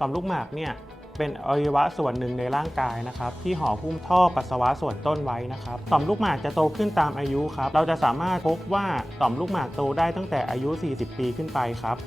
ต่อมลูกหมากเนี่ยเป็นอวัยวะส่วนหนึ่งในร่างกายนะครับที่ห่อหุ้มท่อปัสสาวะส่วนต้นไว้นะครับต่อมลูกหมากจะโตขึ้นตามอายุครับเราจะสามารถพบว่าต่อมลูกหมากโตได้ตั้งแต่อายุ 40 ปีขึ้นไปครับ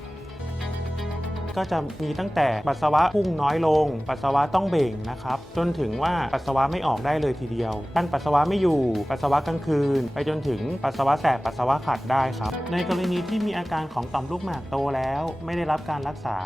ก็จะมีตั้งแต่ปัสสาวะพุ่งน้อยลง ปัสสาวะต้องเบ่งนะครับ จนถึงว่าปัสสาวะไม่ออกได้เลยทีเดียวกั้นปัสสาวะไม่อยู่ ปัสสาวะกลางคืน ไปจนถึงปัสสาวะแสบปัสสาวะขัดได้ครับ ในกรณีที่มีอาการของต่อมลูกหมากโตแล้ว ไม่ได้รับการรักษา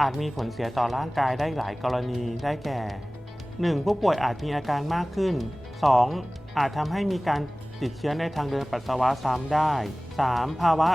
อาจมีผลเสียต่อร่างกายได้หลายกรณีได้แก่ 1. ผู้ป่วยอาจมีอาการมากขึ้น 2. อาจทำให้มีการติดเชื้อในทางเดินปัสสาวะซ้ำได้ 3. ภาวะ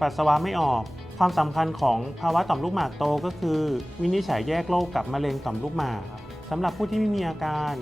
ปัสสาวะไม่ออก ความสำคัญของภาวะต่อมลูกหมากโตก็คือ วินิจฉัยแยกโรคกับมะเร็งต่อมลูกหมากสำหรับผู้ที่ไม่มีอาการ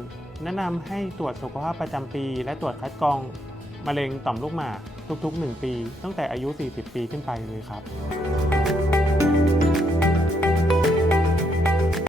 แนะนำให้ตรวจสุขภาพประจำปี และตรวจคัดกรองมะเร็งต่อมลูกหมากทุกๆ 1 ปี ตั้งแต่อายุ 40 ปีขึ้นไปเลยครับ